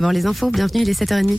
Avant les infos, bienvenue, il est 7h30.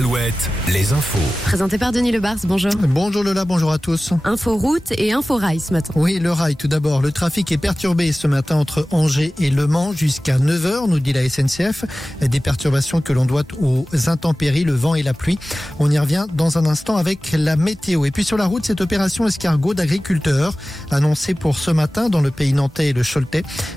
Alouette, les infos. Présenté par Denis Lebars, bonjour. Bonjour Lola, bonjour à tous. Info route et info rail ce matin. Oui, le rail tout d'abord. Le trafic est perturbé ce matin entre Angers et Le Mans jusqu'à 9h, nous dit la SNCF. Des perturbations que l'on doit aux intempéries, le vent et la pluie. On y revient dans un instant avec la météo. Et puis sur la route, cette opération escargot d'agriculteurs annoncée pour ce matin dans le pays nantais et le Choletais.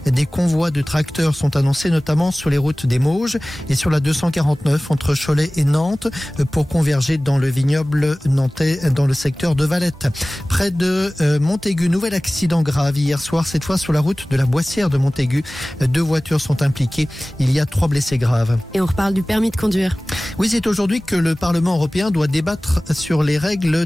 Des convois de tracteurs sont annoncés notamment sur les routes des Mauges et sur la 249 entre Cholet et Nantes pour converger dans le vignoble nantais dans le secteur de Valette. Près de euh, Montaigu, nouvel accident grave hier soir, cette fois sur la route de la Boissière de Montaigu. Deux voitures sont impliquées. Il y a trois blessés graves. Et on reparle du permis de conduire. Oui, c'est aujourd'hui que le Parlement européen doit débattre sur les règles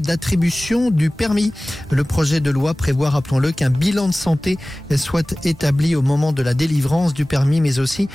d'attribution du permis. Le projet de loi prévoit, rappelons-le, qu'un bilan de santé soit établi au moment de la délivrance du permis, mais aussi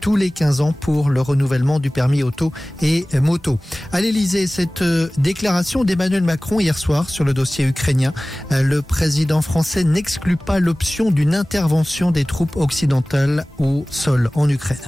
tous les 15 ans pour le renouvellement du permis auto et moto. À l'Elysée, cette déclaration d'Emmanuel Macron hier soir sur le dossier ukrainien. Le président français n'exclut pas l'option d'une intervention des troupes occidentales au sol en Ukraine.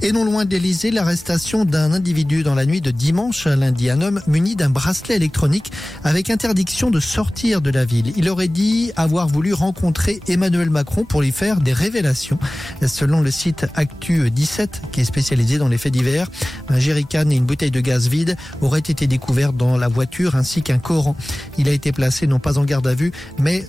Et non loin d'Elysée, l'arrestation d'un individu dans la nuit de dimanche à lundi. Un homme muni d'un bracelet électronique avec interdiction de sortir de la ville. Il aurait dit avoir voulu rencontrer Emmanuel Macron pour lui faire des révélations. Selon le site Actu 17, qui est spécialisé dans les faits divers, un jerrycan et une bouteille de gaz vide auraient été découverts dans la voiture ainsi qu'un Coran. Il a été placé non pas en garde à vue, mais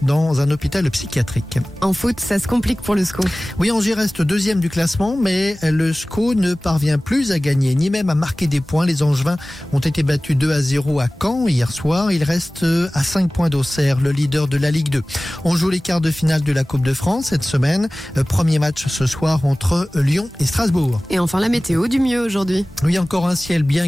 dans un hôpital psychiatrique. En foot, ça se complique pour le SCO. Oui, Angers reste deuxième du classement, mais le SCO ne parvient plus à gagner, ni même à marquer des points. Les Angevins ont été battus 2 à 0 à Caen hier soir. Il reste à 5 points d'Auxerre, le leader de la Ligue 2. On joue les quarts de finale de la Coupe de France cette semaine. Premier match ce soir entre Lyon et Strasbourg. Et enfin la météo du mieux aujourd'hui. Oui, encore un ciel bien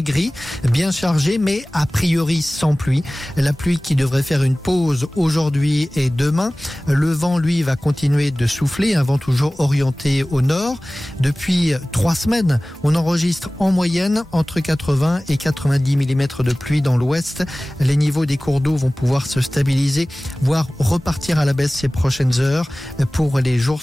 gris, bien chargé, mais a priori sans pluie. La pluie qui devrait faire une pause aujourd'hui et demain. Le vent, lui, va continuer de souffler, un vent toujours orienté au nord. Depuis trois semaine, on enregistre en moyenne entre 80 et 90 mm de pluie dans l'ouest. Les niveaux des cours d'eau vont pouvoir se stabiliser, voire repartir à la baisse ces prochaines heures pour les jours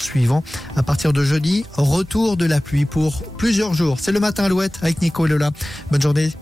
suivants. À partir de jeudi, retour de la pluie pour plusieurs jours. C'est le matin Alouette avec Nico et Lola. Bonne journée.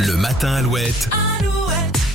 Le matin Alouette.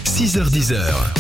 6h10.